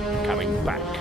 not coming back.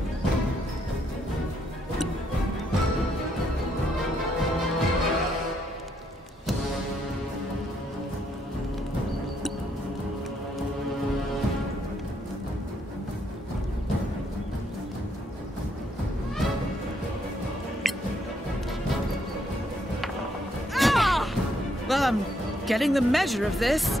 I'm getting the measure of this.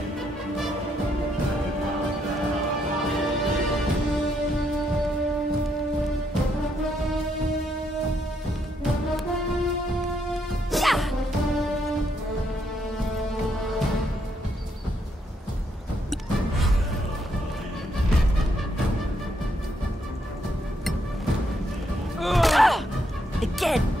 Again.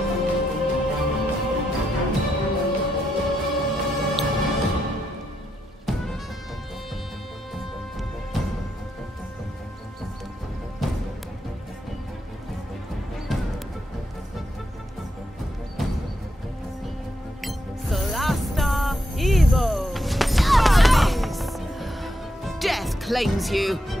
Claims you.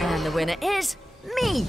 And the winner is me.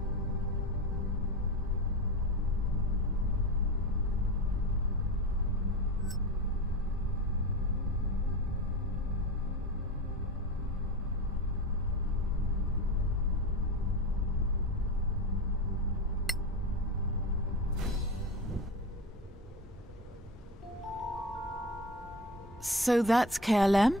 So that's Caer Lem?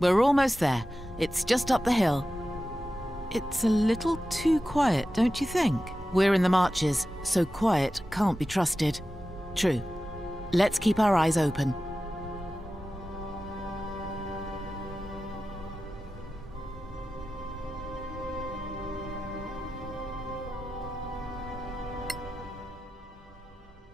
We're almost there. It's just up the hill. It's a little too quiet, don't you think? We're in the marches, so quiet can't be trusted. True. Let's keep our eyes open.